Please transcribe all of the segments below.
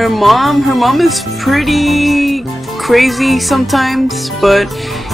Her mom, her mom is pretty crazy sometimes, but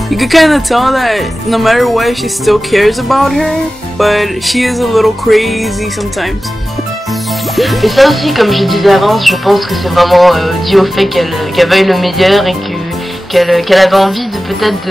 you could kind of tell that no matter what, she still cares about her, but she is a little crazy sometimes. Et ça aussi, comme je disais avant, je pense que c'est vraiment euh, dû au fait qu'elle qu veuille le meilleur et qu'elle qu avait envie de peut-être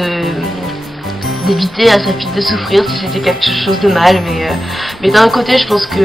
d'éviter à sa fille de souffrir si c'était quelque chose de mal. Mais, euh, mais d'un côté, je pense que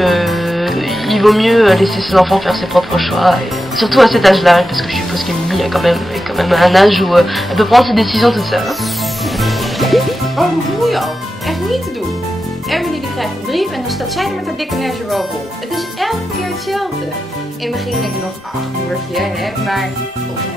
il vaut mieux laisser ses enfants faire ses propres choix, et, surtout à cet âge-là, parce que je suppose que Mimi a quand même, est quand même un âge où euh, elle peut prendre ses décisions toute seule. Hein. Emily die krijgt een brief en dan staat zij er met haar dikke neus bovenop. Het is elke keer hetzelfde. In het begin denk ik nog, ach moertje, hè, maar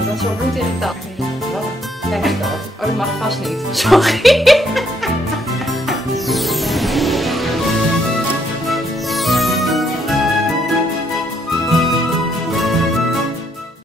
oh, dat zo bloedirritant. Wat? Kijk eens dat. Oh, dat mag vast niet. Sorry.